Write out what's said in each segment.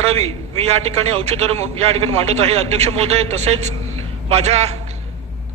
करावी मी या ठिकाणी औचित्य या ठिकाणी मांडत आहे. अध्यक्ष महोदय तसेच माझ्या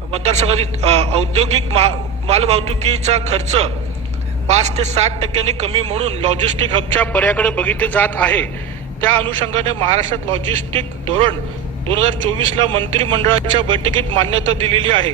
मतदारसंघातील औद्योगिक मा मालवाहतुकीचा खर्च पाच ते साठ टक्क्यांनी कमी म्हणून लॉजिस्टिक हबच्या पर्याकडे बघितले जात आहे. त्या अनुषंगाने महाराष्ट्रात लॉजिस्टिक धोरण दोन हजार चोवीसला मंत्रिमंडळाच्या बैठकीत मान्यता दिलेली आहे.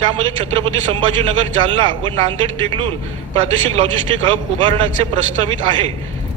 त्यामध्ये छत्रपती संभाजीनगर जालना व नांदेड देगलूर प्रादेशिक लॉजिस्टिक हब उभारण्याचे प्रस्तावित आहे.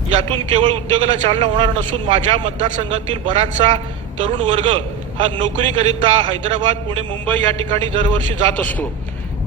यातून केवळ उद्योगाला चालना होणार नसून माझ्या मतदारसंघातील बराचसा तरुण वर्ग हा नोकरीकरिता हैदराबाद पुणे मुंबई या ठिकाणी दरवर्षी जात असतो.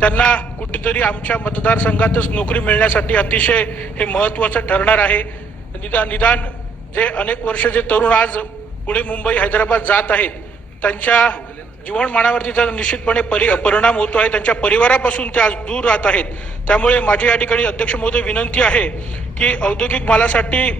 त्यांना कुठेतरी आमच्या मतदारसंघातच नोकरी मिळण्यासाठी अतिशय हे महत्त्वाचं ठरणार आहे. निदान निदान जे अनेक वर्ष जे तरुण आज पुणे मुंबई हैदराबाद जात आहेत त्यांच्या जीवनमानावरती त्याचा निश्चितपणे परि परिणाम होतो आहे. त्यांच्या परिवारापासून ते आज दूर राहत आहेत. त्यामुळे माझी या ठिकाणी अध्यक्ष महोदय विनंती आहे की औद्योगिक मालासाठी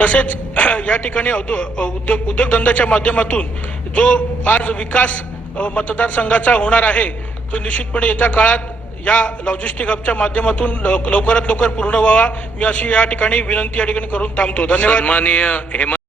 तसेच या ठिकाणी उद्योग उद्योगधंद्याच्या माध्यमातून जो आज विकास मतदारसंघाचा होणार आहे तो निश्चितपणे येत्या काळात या लॉजिस्टिक हबच्या माध्यमातून लव- लवकरात लवकर पूर्ण व्हावा. मी अशी या ठिकाणी विनंती या ठिकाणी करून थांबतो. धन्यवाद. माननीय हेमंत